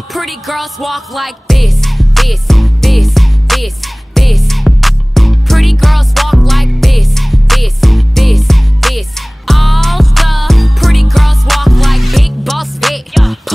Pretty girls walk like